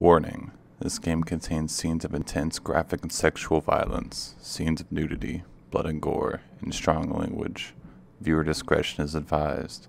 Warning this game contains scenes of intense graphic and sexual violence, scenes of nudity, blood and gore, and strong language. Viewer discretion is advised.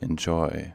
Enjoy.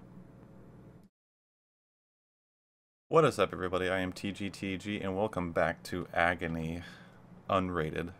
What is up, everybody? I am TGTDG, and welcome back to Agony Unrated.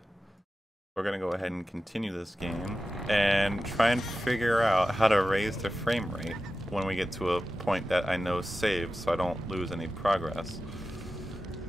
We're going to go ahead and continue this game and try and figure out how to raise the frame rate when we get to a point that I know saves so I don't lose any progress.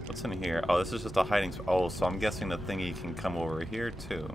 What's in here? Oh, this is just a hiding spot. Oh, so I'm guessing the thingy can come over here too.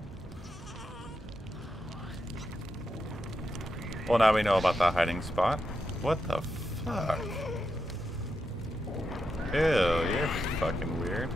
Well, now we know about that hiding spot. What the fuck? Ew, you're fucking weird.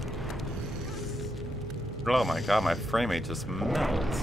Oh my god, my frame rate just melts.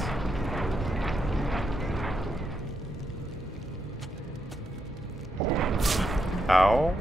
Ow.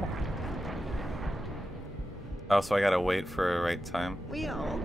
Oh, so I gotta wait for a right time. We all,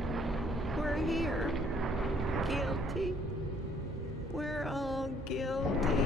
we're here. Guilty. We're all guilty.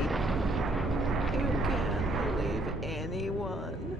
You can't believe anyone.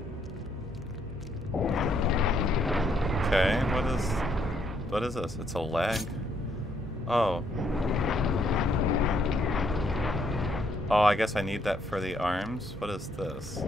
Okay, what is... What is this? It's a leg. Oh. Oh, I guess I need that for the arms? What is this?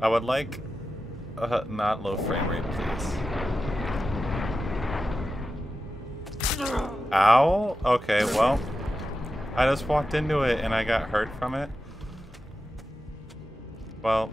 I would like... Uh, not low frame rate, please. Ow? Okay, well... I just walked into it and I got hurt from it. Well...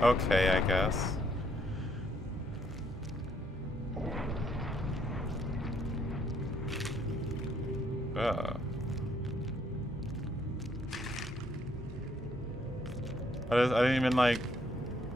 Okay, I guess. Ugh. I, just, I didn't even like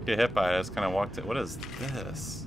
get hit by it. I just kind of walked it. What is this?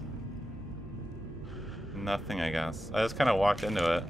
Nothing, I guess. I just kind of walked into it.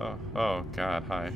Oh, oh God, hi.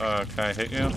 Uh, can I hit you?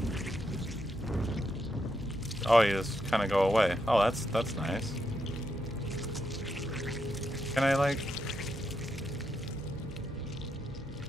Oh, you just kind of go away. Oh, that's that's nice. Can I like?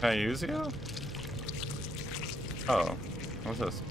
Can I use you? Oh, what's this?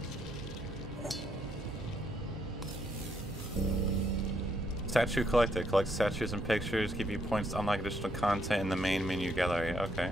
Statue collected. Collect statues and pictures. Give you points to unlock additional content in the main menu gallery. Okay.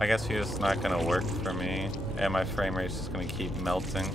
I guess he's just not gonna work for me, and my frame rate's just gonna keep melting.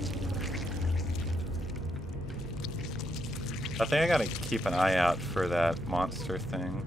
I think I gotta keep an eye out for that monster thing.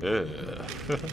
Mm.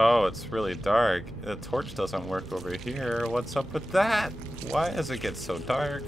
oh, it's really dark. The torch doesn't work over here. What's up with that? Why does it get so dark?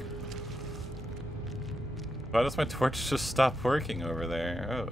Why does my torch just stop working over there?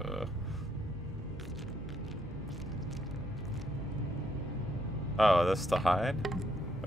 Oh, this to hide?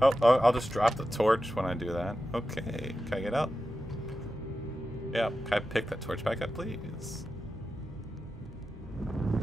Oh, oh, I'll just drop the torch when I do that. Okay, can I get out? Yeah, can I pick that torch back up, please?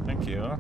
Thank you.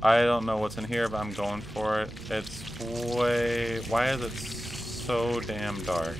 I don't know what's in here, but I'm going for it. It's way... Why is it so damn dark?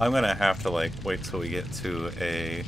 I'm gonna have to like wait till we get to a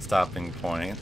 stopping point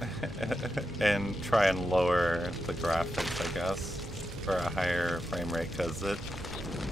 and try and lower the graphics, I guess, for a higher frame rate because it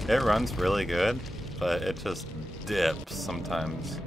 it runs really good, but it just dips sometimes.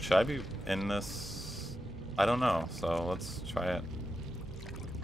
Should I be in this? I don't know, so let's try it.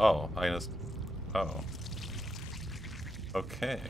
Oh, I just... Oh. Okay.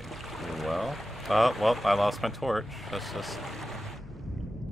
Well... Oh, well, I lost my torch. That's just...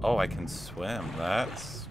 Oh, I can swim. That's...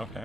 Okay.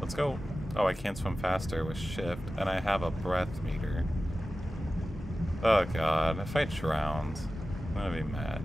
Let's go. Oh, I can't swim faster with shift, and I have a breath meter. Oh god, if I drowned, I'm gonna be mad.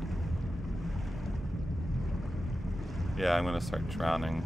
Yeah, I'm gonna start drowning.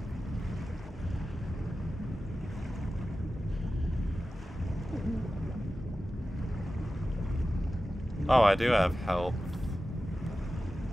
Oh, I do have help.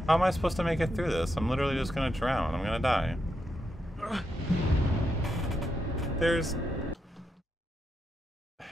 How am I supposed to make it through this? I'm literally just gonna drown. I'm gonna die. There's...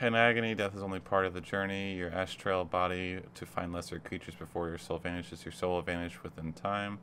In agony, death is only part of the journey. Your astral body to find lesser creatures before your soul vanishes. Your soul will vanish within time.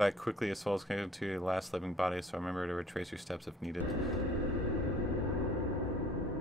That quickly, your soul is connected to your last living body, so remember to retrace your steps if needed.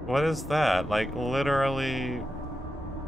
What is that? Like, literally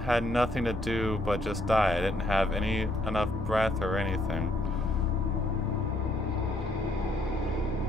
had nothing to do but just die. I didn't have any enough breath or anything.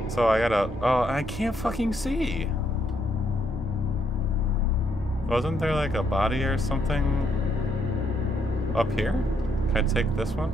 So I gotta... Oh, I can't fucking see! Wasn't there like a body or something up here? Can I take this one?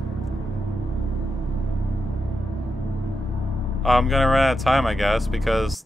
I'm gonna run out of time, I guess, because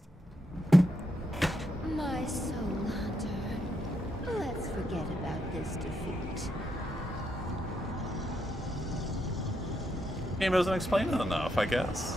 game doesn't explain it enough, I guess.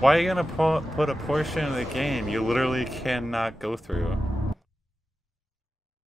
Why are you gonna pu put a portion of the game you literally cannot go through?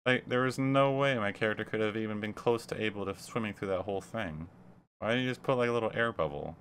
Like, there was no way my character could have even been close to able to swimming through that whole thing. Why didn't you just put like a little air bubble?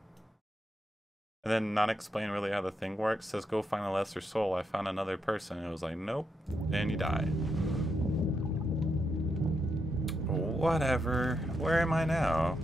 And then not explain really how the thing works. Says go find a lesser soul. I found another person. And it was like, nope. And you die. Whatever. Where am I now?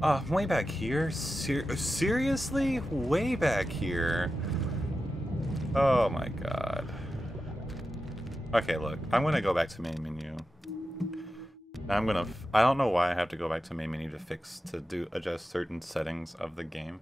Uh, way back here? Ser seriously? Way back here? Oh my god. Okay, look. I'm gonna go back to main menu. I'm gonna... I don't know why I have to go back to main menu to fix... to do adjust certain settings of the game.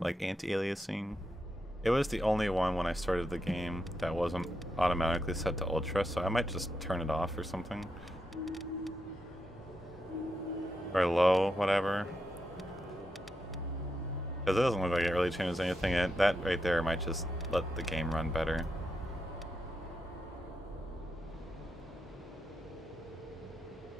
Like anti-aliasing. It was the only one when I started the game that wasn't automatically set to ultra, so I might just turn it off or something. Or low, whatever. Because it doesn't look like it really changes anything. It, that right there might just let the game run better.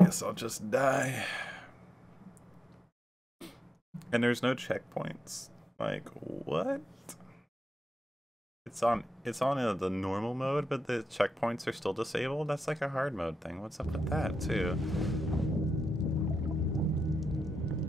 Guess I'll just die. And there's no checkpoints. Like, what? It's on it's on the normal mode, but the checkpoints are still disabled? That's like a hard mode thing. What's up with that, too?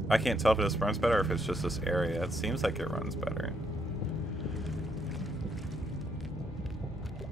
I can't tell if this runs better or if it's just this area. It seems like it runs better.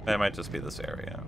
It might just be this area.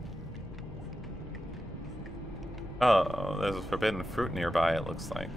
Oh, there's a forbidden fruit nearby, it looks like.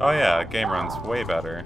Oh yeah, game runs way better.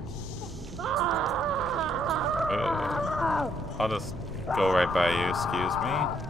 I'll just go right by you, excuse me.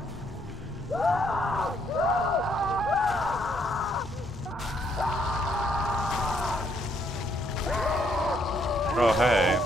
Oh, hey.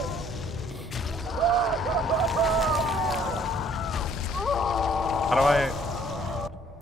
How do I...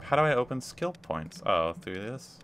How do I open skill points? Oh, through this?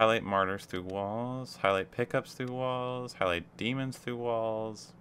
Highlight martyrs through walls. Highlight pickups through walls. Highlight demons through walls.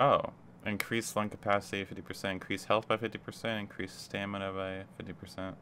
Oh. Increase lung capacity 50%, increase health by 50%, increase stamina by 50%.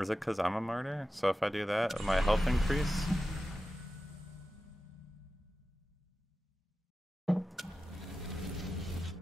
Is it because I'm a martyr? So if I do that, my health increase?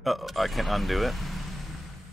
Uh oh, I can undo it.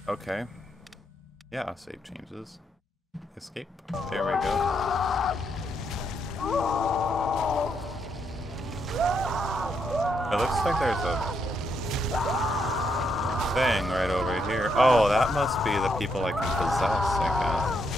Okay. Yeah, save changes. Escape. There we go. It looks like there's a thing right over here. Oh, that must be the people I can possess, I guess.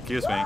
Excuse me.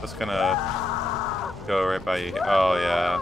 Just gonna go right by you. Oh, yeah.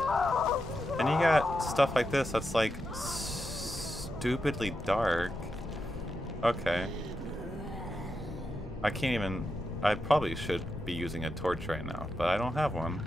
And you got stuff like this that's like stupidly dark. Okay. I can't even... I probably should be using a torch right now, but I don't have one.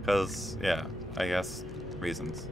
Because, yeah, I guess reasons.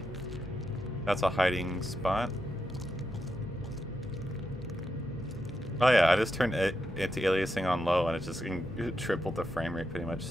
That's a hiding spot. Oh yeah, I just turned anti-aliasing on low and it just tripled the frame rate pretty much.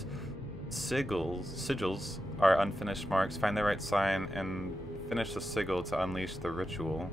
Sigils, sigils are unfinished marks. Find the right sign and finish the sigil to unleash the ritual.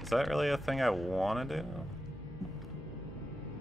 Is that really a thing I want to do?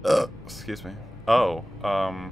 Uh, excuse me. Oh, um...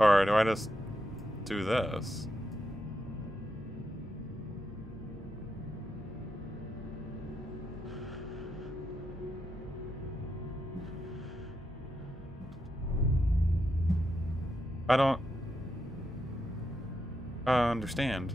Or do I just do this? I don't understand.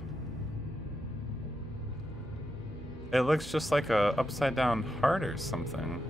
It looks just like a upside down heart or something.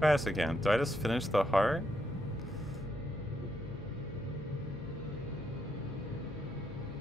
Try this again. Do I just finish the heart?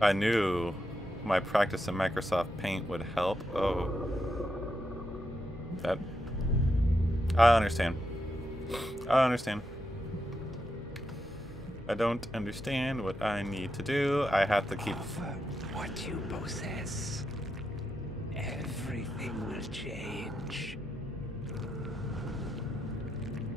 I knew my practice in Microsoft Paint would help. Oh. That... I understand. I understand. I don't understand what I need to do. I have to keep... Offer what you possess. Everything will change.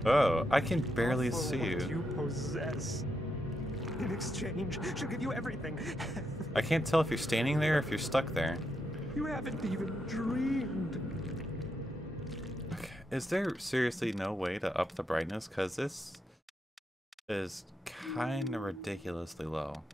Oh, I can barely Offer see what you. you possess. In exchange, she'll give you everything. I can't tell if you're standing there or if you're stuck there. you haven't even dreamed. Okay. Is there seriously no way to up the brightness? Because this is kind of ridiculously low.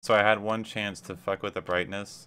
So I had one chance to fuck with the brightness,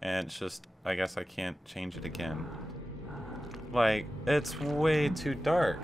and it's just, I guess I can't change it again. Like, it's way too dark.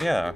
Yeah,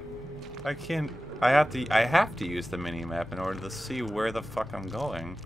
I can't, I have to, I have to use the mini-map in order to see where the fuck I'm going.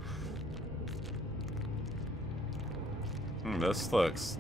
Hmm, this looks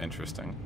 interesting.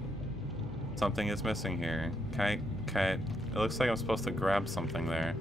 Something is missing here. Can I, can I, it looks like I'm supposed to grab something there.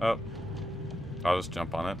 Oh, I'll just jump on it.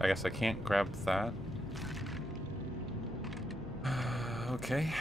I guess I can't grab that. okay.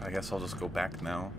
I guess I'll just go back now.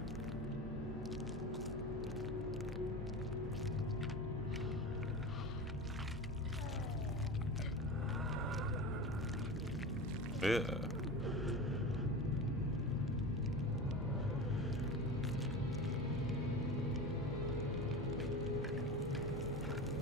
Yeah.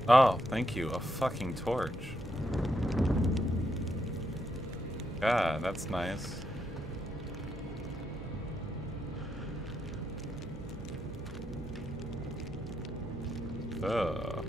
Oh, thank you. A fucking torch. Yeah, that's nice. Ugh.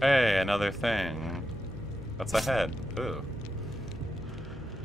Hey, another thing. That's a head. Ooh.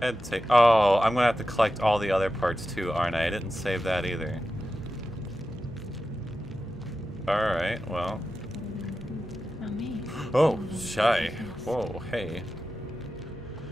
Head take. Oh, I'm gonna have to collect all the other parts too, aren't I? I didn't save that either. Alright, well. Oh, shy. Whoa, hey.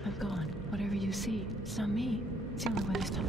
I'm gone. Whatever you see, it's not me. It's the only way to stop.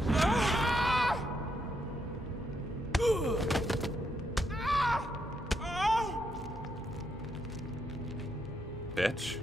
Bitch.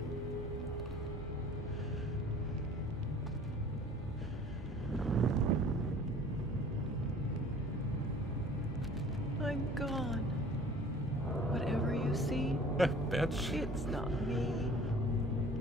I'm gone. Whatever you see, Bitch. it's not me.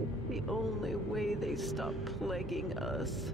It's the only way they stop plaguing us.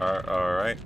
Alright.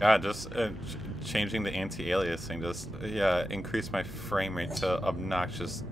Yeah, just uh, ch changing the anti-aliasing just, yeah, increase my frame rate to obnoxious.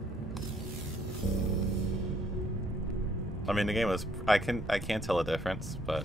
I mean, the game was, I can, I can't tell a difference, but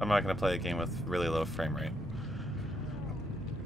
I'm not gonna play a game with really low frame rate.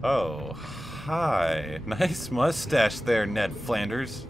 Oh, hi. Nice mustache there, Ned Flanders.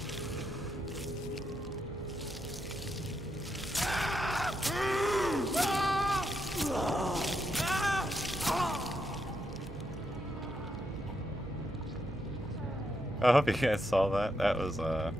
I hope you guys saw that. That was, uh...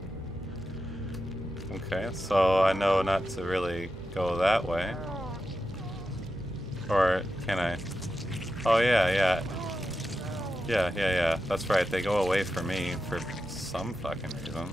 Okay, so I know not to really go that way. Or can I? Oh, yeah, yeah. Yeah, yeah, yeah. That's right. They go away for me for some fucking reason.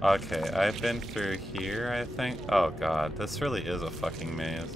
Okay, I've been through here, I think. Oh god, this really is a fucking maze.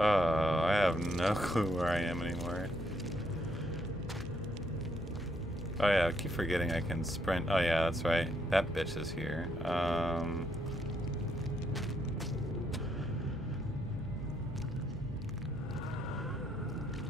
Oh, I have no clue where I am anymore. Oh yeah, I keep forgetting I can sprint. Oh yeah, that's right. That bitch is here. Um...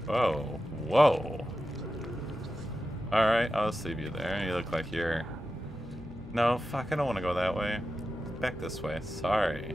Whoa, whoa. Alright, I'll just leave you there. You look like you're... No, fuck, I don't want to go that way. Back this way, sorry.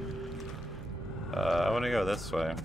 Uh, I want to go this way.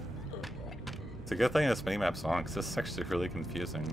It's a good thing this minimap's on, because this is actually really confusing.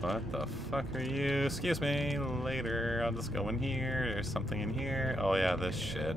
What the fuck are you? Excuse me, later. I'll just go in here. There's something in here. Oh yeah, this shit.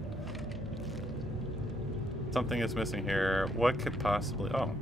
Something is missing here. What could possibly... Oh.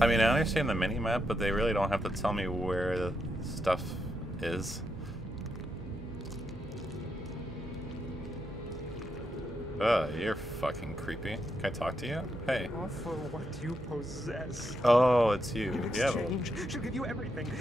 I mean, I understand the mini-map, but they really don't have to tell me where the stuff is. Ugh, you're fucking creepy. Can I talk to you? Hey. Offer what you possess. Oh, it's you. In Yeah. exchange, she'll give you everything.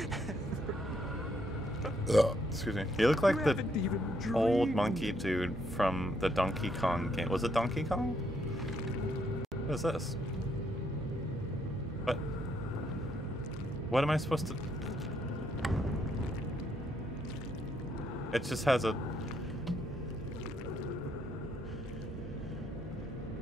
Excuse me. You look like You the old monkey dude from the Donkey Kong game. Was it Donkey Kong? What is this? What am I supposed to... It just has a...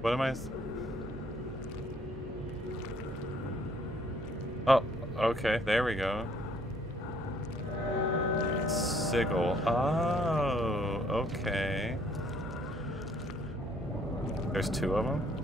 What am I... Oh, okay, there we go. Sigil. Oh, okay. There's two of them?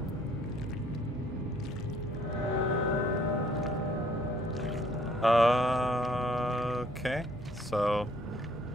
Okay. So,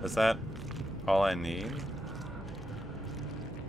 is that all I need?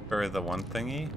For the one thingy?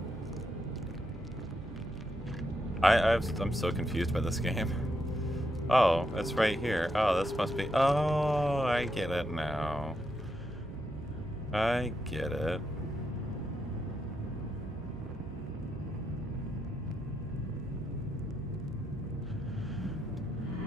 I, I've, I'm so confused by this game. Oh, it's right here. Oh, this must be... Oh, I get it now. I get it.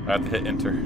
I have to hit enter.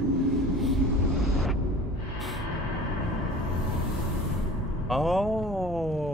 Oh,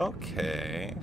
okay.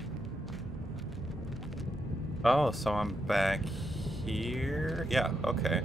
Oh, so I'm back here? Yeah, okay.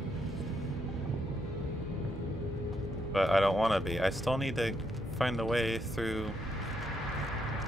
But I don't want to be. I still need to find a way through...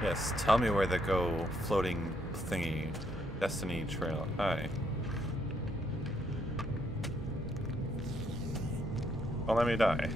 Yes, tell me where to go floating thingy. Destiny Trail. Hi. Well, let me die.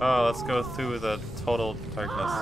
oh, let's go through the total darkness.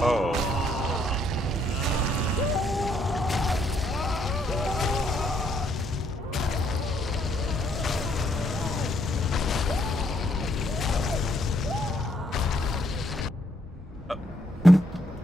Oh.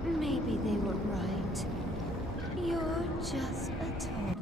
Maybe they were right. You're just a toy.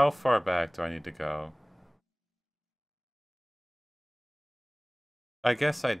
How far back do I need to go? I guess I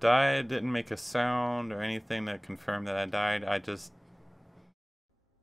died, didn't make a sound or anything that confirmed that I died. I just...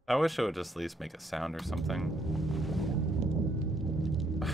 I wish it would just at least make a sound or something.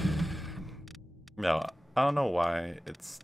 no, I don't know why it's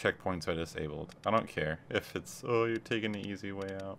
checkpoints are disabled. I don't care if it's, oh, you're taking the easy way out.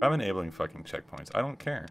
I'm enabling fucking checkpoints. I don't care.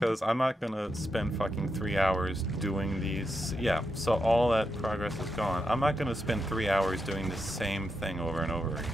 Because I'm not gonna spend fucking three hours doing these. Yeah, so all that progress is gone. I'm not gonna spend three hours doing the same thing over and over again.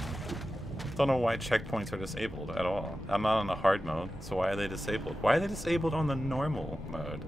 Don't know why checkpoints are disabled at all. I'm not on the hard mode, so why are they disabled? Why are they disabled on the normal mode?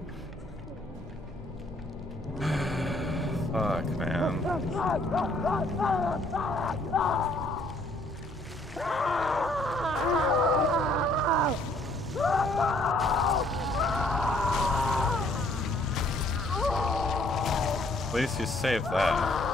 Fuck, man. At least you saved that.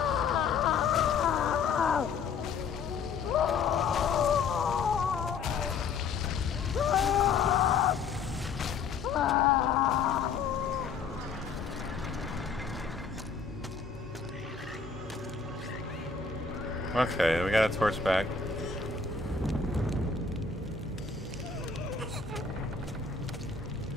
Okay, we got a torch back.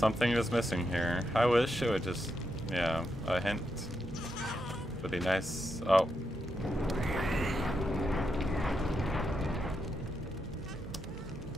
Something is missing here. I wish it would just, yeah, a hint would be nice. Oh.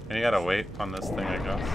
And you gotta wait on this thing, I guess.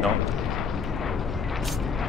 Don't.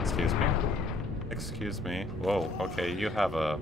Excuse me. Excuse me. Whoa, okay, you have a...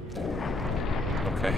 Okay.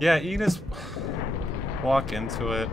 Yeah, you can just walk into it.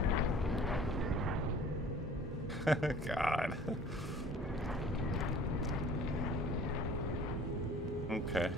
God. Okay.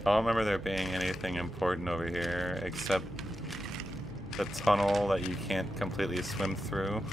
I don't remember there being anything important over here except the tunnel that you can't completely swim through.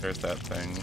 There's that thing.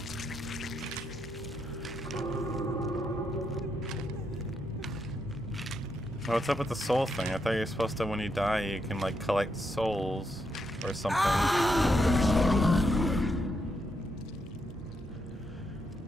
What's up with the soul thing? I thought you were supposed to, when you die, you can like collect souls or something.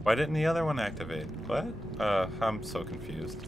Why didn't the other one activate? What? Uh, I'm so confused.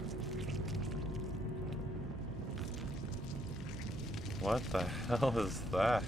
What the hell is that?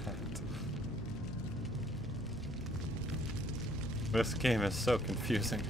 This game is so confusing.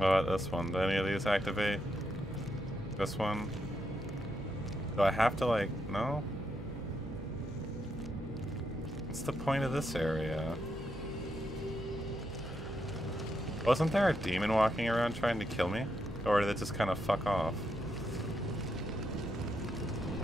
Oh, this one. Do any of these activate? This one? Do I have to, like, no? What's the point of this area? Wasn't there a demon walking around trying to kill me? Or did it just kind of fuck off?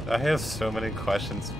I have so many questions.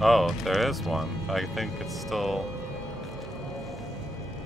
Oh, there is one. I think it's still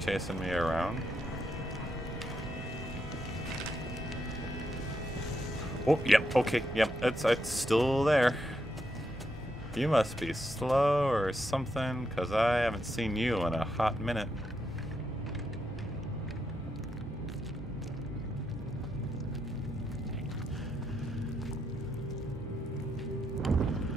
chasing me around. Oh, yep, okay, yep, it's, it's still there. You must be slow or something, because I haven't seen you in a hot minute.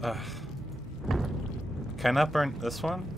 Ugh. Can I burn this one?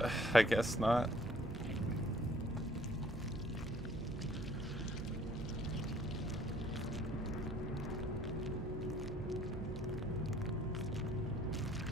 Ugh, I guess not.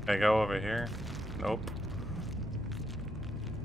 Can I go over here? Nope.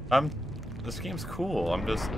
I'm... This game's cool. I'm just...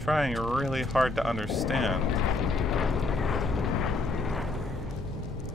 Trying really hard to understand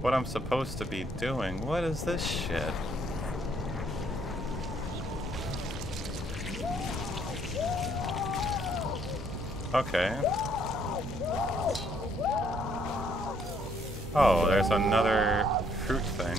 what I'm supposed to be doing. What is this shit? Okay. Oh, there's another fruit thing.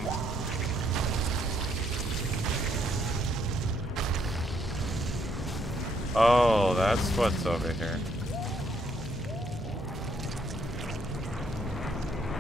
Oh, that's what's over here.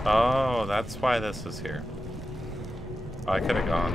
Oh, that's why this is here. Oh, I could have gone.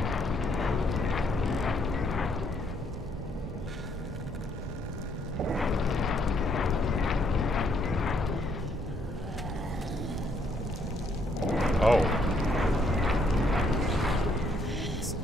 Oh.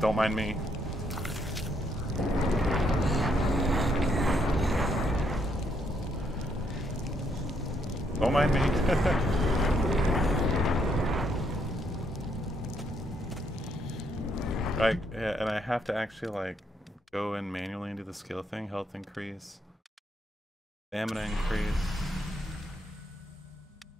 Don't mind me. Don't mind me. Right, yeah, and I have to actually like go in manually and do the skill thing, health increase, stamina increase.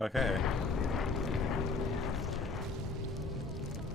Okay.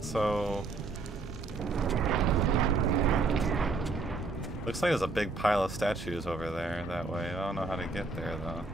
So looks like there's a big pile of statues over there that way. I don't know how to get there though.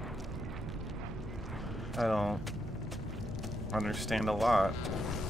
I don't understand a lot.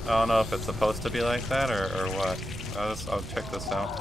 I don't know if it's supposed to be like that or, or what. I'll, just, I'll check this out.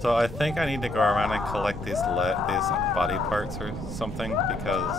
So I think I need to go around and collect these le these body parts or something because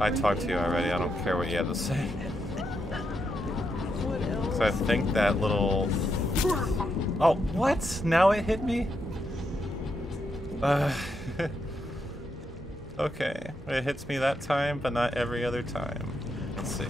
I talked to you already. I don't care what you had to say. So I think that little. Oh, what? Now it hit me? Uh, okay. It hits me that time, but not every other time. Let's see.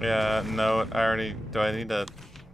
Yeah, note. I already. Do I need to.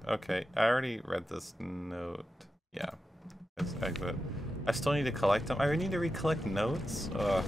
Okay, I already read this note. Yeah. Let's exit. I still need to collect them. I need to recollect notes? Ugh.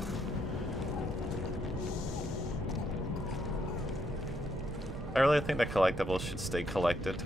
I really think the collectibles should stay collected.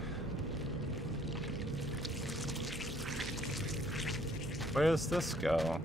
Where does this go?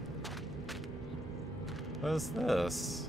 What is this?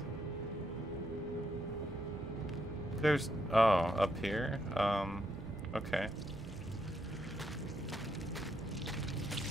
There's... Oh, up here? Um, okay.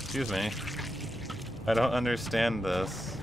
Excuse me. I don't understand this.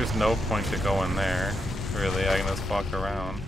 There's no point to going there, really. I can just walk around.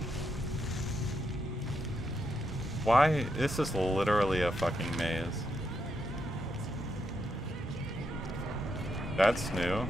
Why? This is literally a fucking maze. That's new.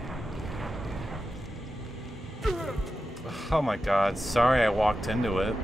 Oh my god, sorry I walked into it.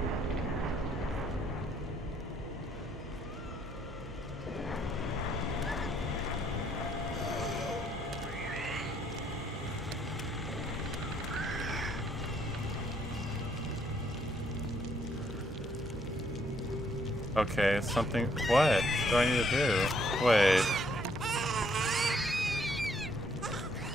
Okay, something. What do I need to do? Wait.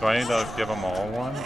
Do I need to give them all one?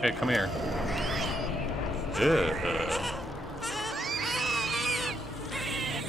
Hey, come here.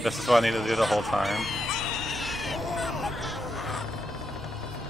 This is what I need to do the whole time.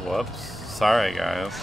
Whoops. Sorry, guys.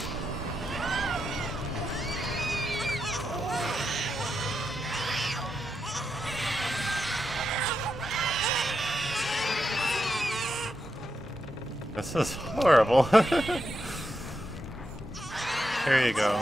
This is horrible. Here you go.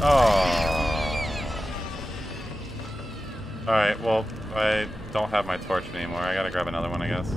Oh. Alright, well, I don't have my torch anymore. I gotta grab another one, I guess.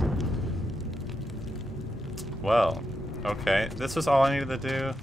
Well, okay. This was all I needed to do.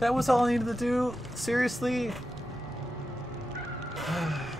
That was all I needed to do? Seriously?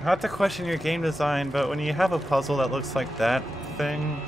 Not to question your game design, but when you have a puzzle that looks like that thing...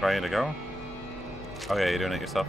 Ready to go? Okay, you're doing it yourself.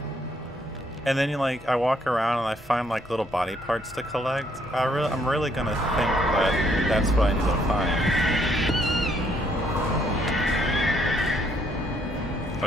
And then you like, I walk around and I find like little body parts to collect. I really, I'm really gonna think that that's what I need to find.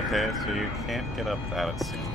Okay, so you can't get up that it seems.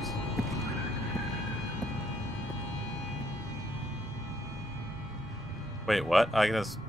Wait, what? I can just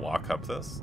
walk up this?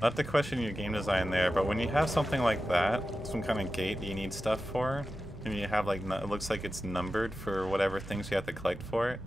Not to question your game design there, but when you have something like that, some kind of gate that you need stuff for, and you have like, it looks like it's numbered for whatever things you have to collect for it,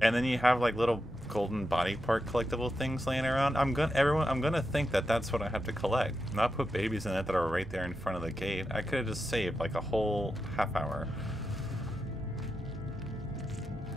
and then you have like little golden body part collectible things laying around, I'm gonna everyone I'm gonna think that that's what I have to collect, not put babies in it that are right there in front of the gate. I could have just saved like a whole half hour.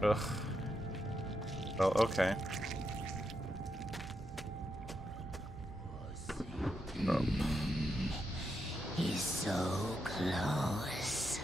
Ugh. Well, okay. Oh. He's so close.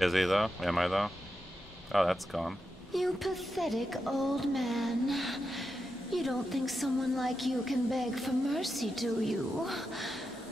Is he though? Am I though? Oh, that's gone. You pathetic old man. You don't think someone like you can beg for mercy, do you?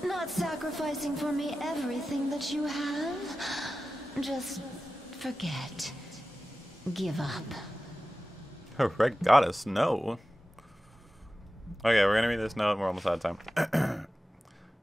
Not sacrificing for me everything that you have? Just forget. Give up. Red Goddess, no. Okay, we're gonna read this note we're almost out of time.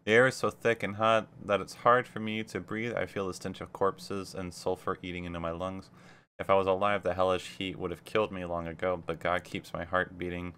The air is so thick and hot that it's hard for me to breathe. I feel the stench of corpses and sulfur eating into my lungs. If I was alive, the hellish heat would have killed me long ago, but God keeps my heart beating,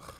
Ugh.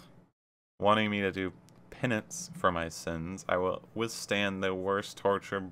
wanting me to do penance for my sins. I will withstand the worst torture.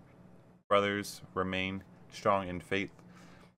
Brothers, remain strong in faith.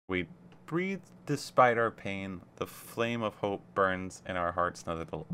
We breathe despite our pain. The flame of hope burns in our hearts, nevertheless.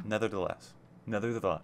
Nevertheless.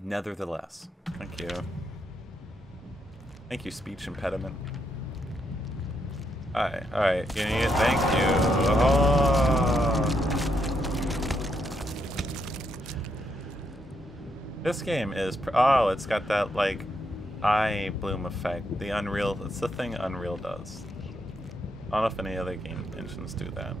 Nevertheless. Thank you. Thank you, speech impediment. Alright, alright. You? Thank you. Oh. This game is... Oh, it's got that, like, eye bloom effect. The Unreal... It's the thing Unreal does. I don't know if any other game engines do that.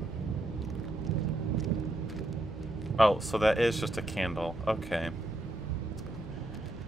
Oh, so that is just a candle. Okay.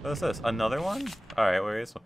What is this? Another one? Alright, where is one?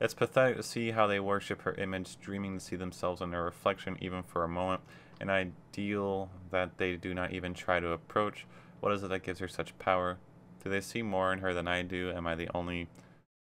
It's pathetic to see how they worship her image, dreaming to see themselves in her reflection even for a moment. An ideal that they do not even try to approach. What is it that gives her such power? Do they see more in her than I do? Am I the only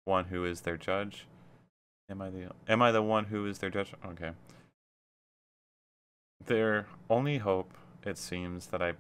one who is their judge? Am I the am I the one who is their judge? Okay. Their only hope, it seems, that I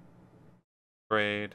prayed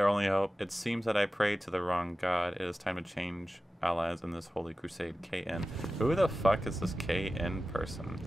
their only hope. It seems that I prayed to the wrong god. It is time to change allies in this holy crusade. KN. Who the fuck is this KN person?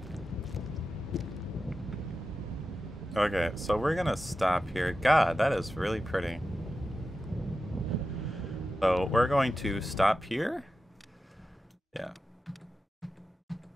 Okay, so we're gonna stop here. God, that is really pretty. So we're going to stop here. Yeah.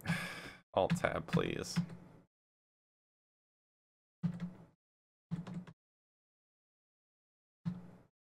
Alt tab, please.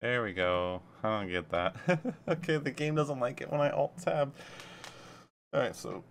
There we go. I don't get that. okay, the game doesn't like it when I alt tab. Alright, so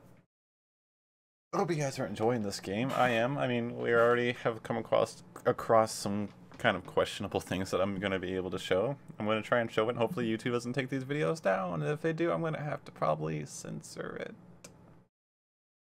I hope you guys are enjoying this game. I am. I mean, we already have come across across some kind of questionable things that I'm going to be able to show. I'm going to try and show it. And hopefully YouTube doesn't take these videos down. And if they do, I'm going to have to probably censor it.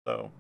So,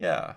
yeah.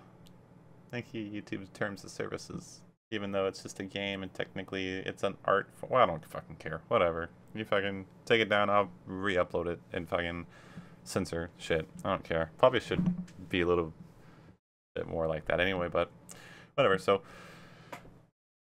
Thank you, YouTube's terms of services even though it's just a game and technically it's an art. Well, I don't fucking care. Whatever. You fucking take it down. I'll re-upload it and fucking censor shit. I don't care. Probably should be a little bit more like that anyway, but whatever. So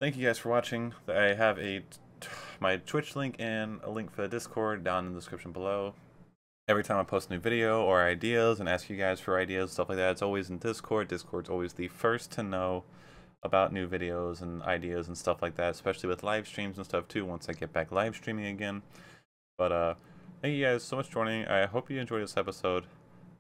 thank you guys for watching. I have a my Twitch link and a link for the Discord down in the description below. Every time I post a new video or ideas and ask you guys for ideas, stuff like that, it's always in Discord. Discord's always the first to know about new videos and ideas and stuff like that, especially with live streams and stuff too, once I get back live streaming again. But uh, thank you guys so much for joining. I hope you enjoyed this episode.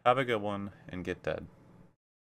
Have a good one and get dead.